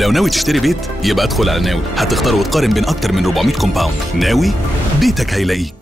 لو ناوي تشتري بيت يبقى ادخل على ناوي. هتختار وتقارن بين أكتر من 400 كومباوند ناوي؟ بيتك هيلاقيك.